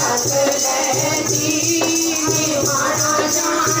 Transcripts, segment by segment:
ਦਾਤਾ ਰੱਖ ਲੈ ਜੀ ਮਾਣਾ ਜਾਣ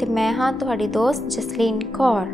ਤੇ ਮੈਂ ਹਾਂ ਤੁਹਾਡੀ ਦੋਸਤ ਜਸਲੀਨ ਕੌਰ।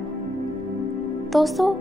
ਦੋਸਤੋ,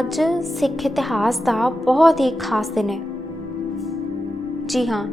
ਅੱਜ ਸਿੱਖ ਇਤਿਹਾਸ ਦਾ ਬਹੁਤ ਹੀ ਖਾਸ ਦਿਨ ਹੈ। ਜੀ ਹਾਂ,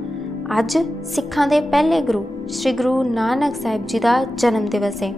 ਅੱਜ ਸਿੱਖਾਂ ਦੇ ਪਹਿਲੇ ਗੁਰੂ ਸ੍ਰੀ ਗੁਰੂ ਨਾਨਕ ਸਾਹਿਬ ਜੀ ਦਾ ਜਨਮ ਦਿਵਸ ਹੈ।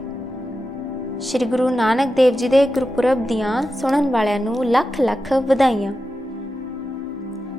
ਸ੍ਰੀ ਗੁਰੂ ਨਾਨਕ ਦੇਵ ਜੀ ਦੇ ਗੁਰਪੁਰਬ ਦੀਆਂ ਸੁਣਨ ਵਾਲਿਆਂ ਨੂੰ ਲੱਖ-ਲੱਖ ਵਧਾਈਆਂ।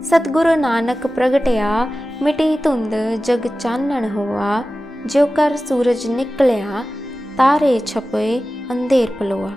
ਸਤਿਗੁਰੂ ਨਾਨਕ ਪ੍ਰਗਟਿਆ, ਮਿਟੀ ਧੁੰਦ ਜਗ ਚਾਨਣ ਹੋਆ, ਜਿਉ ਕਰ ਸੂਰਜ ਨਿਕਲਿਆ ਤਾਰੇ ਛਪੇ ਅੰਧੇਰ ਪਲੋਆ।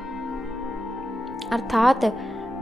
ਅਰਥਾਤ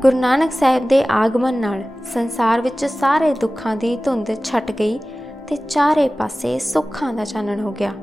ਗੁਰੂ ਨਾਨਕ ਸਾਹਿਬ ਦੇ ਆਗਮਨ ਨਾਲ ਸੰਸਾਰ ਵਿੱਚ ਸਾਰੇ ਦੁੱਖਾਂ ਦੀ ਧੁੰਦ ਛਟ ਗਈ ਤੇ ਚਾਰੇ ਪਾਸੇ ਸੁੱਖਾਂ ਦਾ ਚਾਨਣ ਹੋ ਗਿਆ।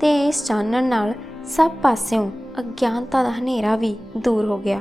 ਤੇ ਇਸ ਚਾਨਣ ਨਾਲ ਸਭ ਪਾਸਿਓਂ ਅਗਿਆਨਤਾ ਦਾ ਹਨੇਰਾ ਵੀ ਦੂਰ ਹੋ ਗਿਆ।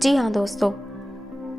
ਜੀ ਹਾਂ ਦੋਸਤੋ,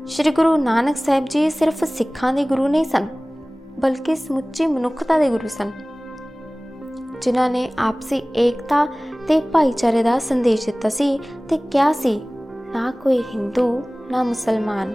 ਸ਼੍ਰੀ ਗੁਰੂ ਨਾਨਕ ਸਾਹਿਬ ਜੀ ਸਿਰਫ ਸਿੱਖਾਂ ਦੇ ਗੁਰੂ ਨਹੀਂ ਸਨ, ਬਲਕਿ ਸਮੁੱਚੀ ਮਨੁੱਖਤਾ ਦੇ ਗੁਰੂ ਸਨ। ਜਿਨ੍ਹਾਂ ਨੇ ਆਪਸੀ ਏਕਤਾ ਤੇ ਭਾਈਚਾਰੇ ਦਾ ਸੰਦੇਸ਼ ਦਿੱਤਾ ਸੀ ਤੇ ਕਿਹਾ ਸੀ, ਨਾ ਕੋਈ ਹਿੰਦੂ, ਨਾ ਮੁਸਲਮਾਨ।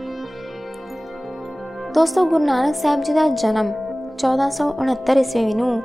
ਦੋਸਤੋ, ਗੁਰੂ ਨਾਨਕ ਸਾਹਿਬ ਜੀ ਦਾ ਜਨਮ 1469 ਈਸਵੀ ਨੂੰ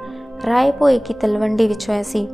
ਰਾਏ ਭੋਏ ਕੀ ਤਲਵੰਡੀ ਵਿੱਚ ਹੋਇਆ ਸੀ,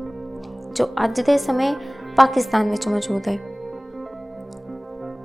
ਜੋ ਅੱਜ ਦੇ ਸਮੇਂ ਪਾਕਿਸਤਾਨ ਵਿੱਚ ਮੌਜੂਦ ਹੈ।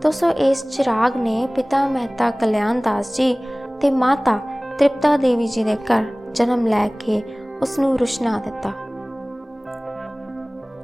ਦੋਸਤੋ, ਇਸ ਚਿਰਾਗ ਨੇ ਪਿਤਾ ਮਹਿਤਾ ਕਲਿਆਣ ਦਾਸ ਜੀ ਤੇ ਮਾਤਾ ਤ੍ਰਿਪਤਾ ਦੇਵੀ ਜੀ ਦੇ ਘਰ ਜਨਮ ਲੈ ਕੇ ਉਸ ਨੂੰ ਰੁਸ਼ਨਾ ਦਿੱਤਾ।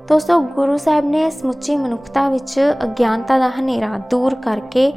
ਦੋਸਤੋ, ਗੁਰੂ ਸਾਹਿਬ ਨੇ ਸਮੁੱਚੀ ਮਨੁੱਖਤਾ ਵਿੱਚ ਅਗਿਆਨਤਾ ਦਾ ਹਨੇਰਾ ਦੂਰ ਕਰਕੇ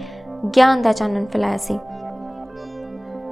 ਗਿਆਨ ਦਾ ਚਾਨਣ ਫੈਲਾਇਆ ਸੀ।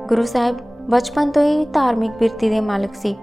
ਗੁਰੂ ਸਾਹਿਬ ਬਚਪਨ ਤੋਂ ਹੀ ਧਾਰਮਿਕ ਬਿਰਤੀ ਦੇ ਮਾਲਕ ਸੀ।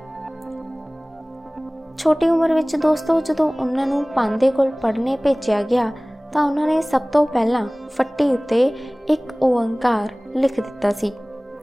ਛੋਟੀ ਉਮਰ ਵਿੱਚ ਦੋਸਤੋ, ਜਦੋਂ ਉਹਨਾਂ ਨੂੰ ਪਾਂਦੇ ਕੋਲ ਪੜ੍ਹਨੇ ਭੇਜਿਆ ਗਿਆ, ਤਾਂ ਉਹਨਾਂ ਨੇ ਸਭ ਤੋਂ ਪਹਿਲਾਂ ਫੱਟੀ ਉੱਤੇ ਇੱਕ ਓੰਕਾਰ ਲਿਖ ਦਿੱਤਾ ਸੀ।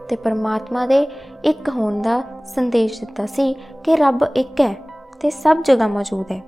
ਤੇ ਪਰਮਾਤਮਾ ਦੇ ਇੱਕ ਹੋਣ ਦਾ ਸੰਦੇਸ਼ ਦਿੱਤਾ ਸੀ ਕਿ ਰੱਬ ਇੱਕ ਹੈ ਤੇ ਸਭ ਜਗ੍ਹਾ ਮੌਜੂਦ ਹੈ।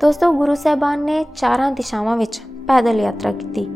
ਦੋਸਤੋ, ਗੁਰੂ ਸਾਹਿਬਾਨ ਨੇ ਚਾਰਾਂ ਦਿਸ਼ਾਵਾਂ ਵਿੱਚ ਪੈਦਲ ਯਾਤਰਾ ਕੀਤੀ,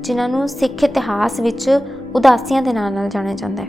ਜਿਨ੍ਹਾਂ ਨੂੰ ਸਿੱਖ ਇਤਿਹਾਸ ਵਿੱਚ ਉਦਾਸੀਆਂ ਦੇ ਨਾਂ ਨਾਲ ਜਾਣਿਆ ਜਾਂਦਾ ਹੈ।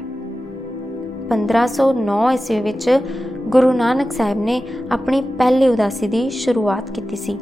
1509 ਈਸਵੀ ਵਿੱਚ ਗੁਰੂ ਨਾਨਕ ਸਾਹਿਬ ਨੇ ਆਪਣੀ ਪਹਿਲੀ ਉਦਾਸੀ ਦੀ ਸ਼ੁਰੂਆਤ ਕੀਤੀ ਸੀ।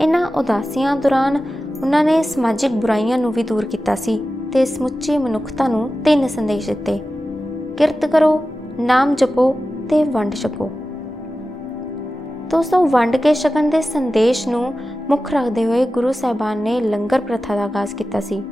ਇਹਨਾਂ ਉਦਾਸੀਆਂ ਦੌਰਾਨ ਉਹਨਾਂ ਨੇ ਸਮਾਜਿਕ ਬੁਰਾਈਆਂ ਨੂੰ ਵੀ ਦੂਰ ਕੀਤਾ ਸੀ ਤੇ ਸਮੁੱਚੀ ਮਨੁੱਖਤਾ ਨੂੰ ਤਿੰਨ ਸੰਦੇਸ਼ ਦਿੱਤੇ। ਕਿਰਤ ਕਰੋ, ਨਾਮ ਜਪੋ ਤੇ ਵੰਡ ਛਕੋ। ਦੋਸਤੋ, ਵੰਡ ਕੇ ਛਕਣ ਦੇ ਸੰਦੇਸ਼ ਨੂੰ ਮੁੱਖ ਰੱਖਦੇ ਹੋਏ ਗੁਰੂ ਸਾਹਿਬਾਨ ਨੇ ਲੰਗਰ ਪ੍ਰਥਾ ਦਾ ਆਗਾਜ਼ ਕੀਤਾ ਸੀ,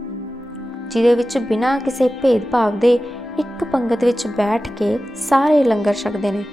ਜਿਹਦੇ ਵਿੱਚ ਬਿਨਾਂ ਕਿਸੇ ਭੇਦਭਾਵ ਦੇ ਇੱਕ ਪੰਗਤ ਵਿੱਚ ਬੈਠ ਕੇ ਸਾਰੇ ਲੰਗਰ ਛਕਦੇ ਨੇ।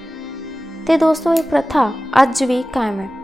ਤੇ ਦੋਸਤੋ, ਇਹ ਪ੍ਰਥਾ ਅੱਜ ਵੀ ਕਾਇਮ ਹੈ।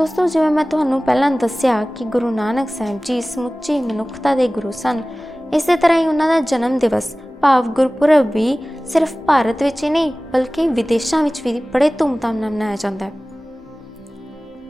ਦੋਸਤੋ, ਜਿਵੇਂ ਮੈਂ ਤੁਹਾਨੂੰ ਪਹਿਲਾਂ ਦੱਸਿਆ ਕਿ ਗੁਰੂ ਨਾਨਕ ਸਾਹਿਬ ਜੀ ਸਮੁੱਚੀ ਮਨੁੱਖਤਾ ਦੇ ਗੁਰੂ ਸਨ, ਇਸੇ ਤਰ੍ਹਾਂ ਹੀ ਉਹਨਾਂ ਦਾ ਜਨਮ ਦਿਵਸ ਭਾਵ ਗੁਰਪੁਰਬ ਵੀ ਸਿਰਫ ਭਾਰਤ ਵਿੱਚ ਹੀ ਨਹੀਂ, ਬਲਕਿ ਵਿਦੇਸ਼ਾਂ ਵਿੱਚ ਵੀ ਬੜੇ ਧੂਮਧਾਮ ਨਾਲ ਮਨਾਇਆ ਜਾਂਦਾ ਹੈ।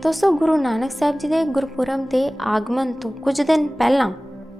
ਦੋਸਤੋ, ਗੁਰੂ ਨਾਨਕ ਸਾਹਿਬ ਜੀ ਦੇ ਗੁਰਪੁਰਬ ਦੇ ਆਗਮਨ ਤੋਂ ਕੁਝ ਦਿਨ ਪਹਿਲਾਂ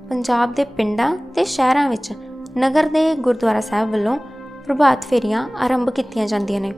ਪੰਜਾਬ ਦੇ ਪਿੰਡਾਂ ਤੇ ਸ਼ਹਿਰਾਂ ਵਿੱਚ ਨਗਰ ਦੇ ਗੁਰਦੁਆਰਾ ਸਾਹਿਬ ਵੱਲੋਂ ਪ੍ਰਭਾਤ ਫੇਰੀਆਂ ਆਰੰਭ ਕੀਤੀਆਂ ਜਾਂਦੀਆਂ ਨੇ।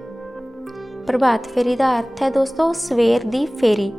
ਪ੍ਰਭਾਤ ਫੇਰੀ ਦਾ ਅਰਥ ਹੈ ਦੋਸਤੋ, ਸਵੇਰ ਦੀ ਫੇਰੀ,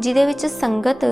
ਜਿਹਦੇ ਵਿੱਚ ਸੰਗਤ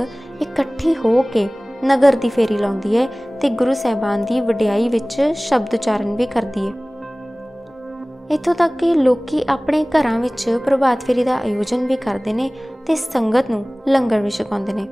ਇਕੱਠੀ ਹੋ ਕੇ ਨਗਰ ਦੀ ਫੇਰੀ ਲਾਉਂਦੀ ਹੈ ਤੇ ਗੁਰੂ ਸਾਹਿਬਾਨ ਦੀ ਵਡਿਆਈ ਵਿੱਚ ਸ਼ਬਦ ਉਚਾਰਨ ਵੀ ਕਰਦੀ ਹੈ। ਇੱਥੋਂ ਤੱਕ ਕਿ ਲੋਕੀ ਆਪਣੇ ਘਰਾਂ ਵਿੱਚ ਪ੍ਰਭਾਤ ਫੇਰੀ ਦਾ ਆਯੋਜਨ ਵੀ ਕਰਦੇ ਨੇ ਤੇ ਸੰਗਤ ਨੂੰ ਲੰਗਰ ਵੀ ਛਕਾਉਂਦੇ ਨੇ।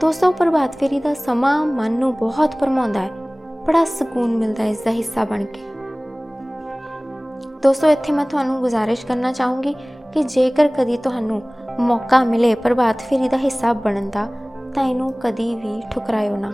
ਦੋਸਤੋ, ਪ੍ਰਭਾਤ ਫੇਰੀ ਦਾ ਸਮਾਂ ਮਨ ਨੂੰ ਬਹੁਤ ਭਰਮਾਉਂਦਾ ਹੈ। ਬੜਾ ਸਕੂਨ ਮਿਲਦਾ ਹੈ ਇਸ ਦਾ ਹਿੱਸਾ ਬਣ ਕੇ। ਦੋਸਤੋ, ਇੱਥੇ ਮੈਂ ਤੁਹਾਨੂੰ ਗੁਜ਼ਾਰਿਸ਼ ਕਰਨਾ ਚਾਹੂੰਗੀ ਕਿ ਜੇਕਰ ਕਦੀ ਤੁਹਾਨੂੰ ਮੌਕਾ ਮਿਲੇ ਪ੍ਰਭਾਤ ਫੇਰੀ ਦਾ ਹਿੱਸਾ ਬਣਨ ਦਾ, ਤਾਂ ਇਹਨੂੰ ਕਦੀ ਵੀ ਠੁਕਰਾਇਓ ਨਾ।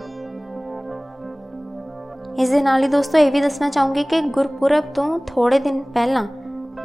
ਇਸ ਦੇ ਨਾਲ ਹੀ ਦੋਸਤੋ, ਇਹ ਵੀ ਦੱਸਣਾ ਚਾਹੂੰਗੀ ਕਿ ਗੁਰਪੁਰਬ ਤੋਂ ਥੋੜੇ ਦਿਨ ਪਹਿਲਾਂ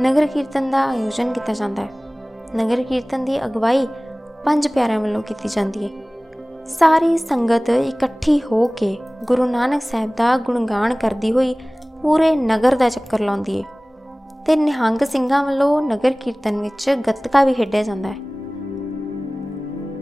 ਨਗਰ ਕੀਰਤਨ ਦਾ ਆਯੋਜਨ ਕੀਤਾ ਜਾਂਦਾ ਹੈ। ਨਗਰ ਕੀਰਤਨ ਦੀ ਅਗਵਾਈ ਪੰਜ ਪਿਆਰਿਆਂ ਵੱਲੋਂ ਕੀਤੀ ਜਾਂਦੀ ਹੈ। ਸਾਰੀ ਸੰਗਤ ਇਕੱਠੀ ਹੋ ਕੇ ਗੁਰੂ ਨਾਨਕ ਸਾਹਿਬ ਦਾ ਗੁਣਗਾਨ ਕਰਦੀ ਹੋਈ ਪੂਰੇ ਨਗਰ ਦਾ ਚੱਕਰ ਲਾਉਂਦੀ ਹੈ। ਤੇ ਨਿਹੰਗ ਸਿੰਘਾਂ ਵੱਲੋਂ ਨਗਰ ਕੀਰਤਨ ਵਿੱਚ ਗੱਤਕਾ ਵੀ ਖੇਡਿਆ ਜਾਂਦਾ ਹੈ।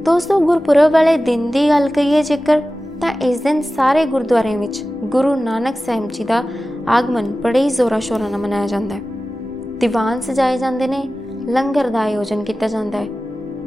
ਦੋਸਤੋ, ਗੁਰਪੁਰਬ ਵਾਲੇ ਦਿਨ ਦੀ ਗੱਲ ਕਰੀਏ ਜੇਕਰ, ਤਾਂ ਇਸ ਦਿਨ ਸਾਰੇ ਗੁਰਦੁਆਰਿਆਂ ਵਿੱਚ ਗੁਰੂ ਨਾਨਕ ਸਾਹਿਬ ਜੀ ਦਾ ਆਗਮਨ ਬੜੇ ਹੀ ਜ਼ੋਰਾ ਸ਼ੋਰਾਂ ਨਾਲ ਮਨਾਇਆ ਜਾਂਦਾ ਹੈ। ਦੀਵਾਨ ਸਜਾਏ ਜਾਂਦੇ ਨੇ, ਲੰਗਰ ਦਾ ਆਯੋਜਨ ਕੀਤਾ ਜਾਂਦਾ ਹੈ।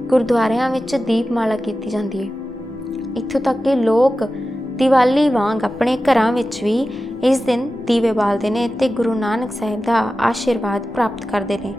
ਗੁਰਦੁਆਰਿਆਂ ਵਿੱਚ ਦੀਪਮਾਲਾ ਕੀਤੀ ਜਾਂਦੀ ਹੈ। ਇੱਥੋਂ ਤੱਕ ਕਿ ਲੋਕ ਦੀਵਾਲੀ ਵਾਂਗ ਆਪਣੇ ਘਰਾਂ ਵਿੱਚ ਵੀ ਇਸ ਦਿਨ ਦੀਵੇ ਬਾਲਦੇ ਨੇ ਤੇ ਗੁਰੂ ਨਾਨਕ ਸਾਹਿਬ ਦਾ ਆਸ਼ੀਰਵਾਦ ਪ੍ਰਾਪਤ ਕਰਦੇ ਨੇ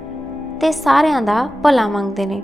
ਤੇ ਸਾਰਿਆਂ ਦਾ ਭਲਾ ਮੰਗਦੇ ਨੇ।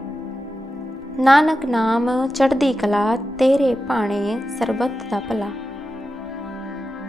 ਨਾਨਕ ਨਾਮ ਚੜ੍ਹਦੀ ਕਲਾ, ਤੇਰੇ ਭਾਣੇ ਸਰਬੱਤ ਦਾ ਭਲਾ।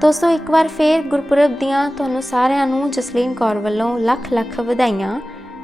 ਦੋਸਤੋ, ਇੱਕ ਵਾਰ ਫੇਰ ਗੁਰਪੁਰਬ ਦੀਆਂ ਤੁਹਾਨੂੰ ਸਾਰਿਆਂ ਨੂੰ ਜਸਲੀਨ ਕੌਰ ਵੱਲੋਂ ਲੱਖ ਲੱਖ ਵਧਾਈਆਂ।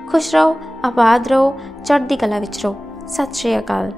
ਖੁਸ਼ ਰਹੋ, ਆਬਾਦ ਰਹੋ, ਚੜ੍ਹਦੀ ਕਲਾ ਵਿੱਚ ਰਹੋ। ਸਤਿ ਸ਼੍ਰੀ ਅਕਾਲ।